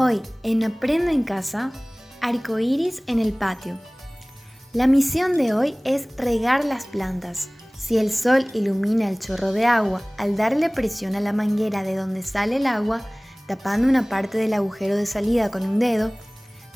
Hoy en Aprendo en Casa, arcoíris en el patio. La misión de hoy es regar las plantas. Si el sol ilumina el chorro de agua al darle presión a la manguera de donde sale el agua, tapando una parte del agujero de salida con un dedo,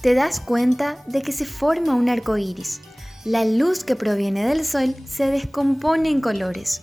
te das cuenta de que se forma un arco iris. La luz que proviene del sol se descompone en colores.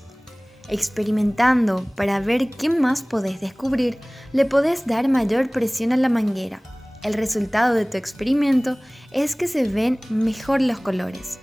Experimentando para ver qué más podés descubrir, le podés dar mayor presión a la manguera. El resultado de tu experimento es que se ven mejor los colores.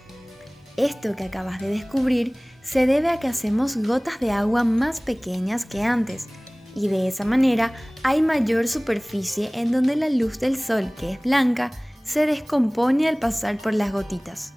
Esto que acabas de descubrir se debe a que hacemos gotas de agua más pequeñas que antes, y de esa manera hay mayor superficie en donde la luz del sol, que es blanca, se descompone al pasar por las gotitas.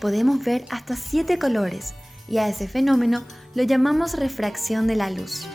Podemos ver hasta 7 colores, y a ese fenómeno lo llamamos refracción de la luz.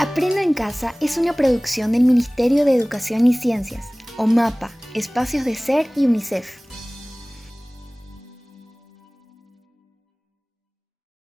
Aprendo en Casa es una producción del Ministerio de Educación y Ciencias, o MAPA, Espacios de Ser y UNICEF.